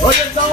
我先走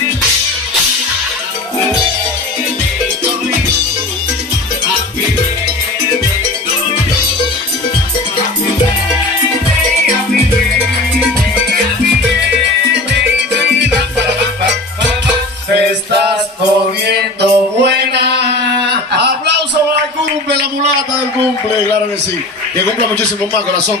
Te estás poniendo buena. Aplauso para el cumple, la mulata del cumple, claro que sí. Que cumpla muchísimo más, corazón.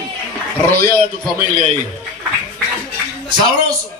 Rodeada de tu familia ahí. Sabroso.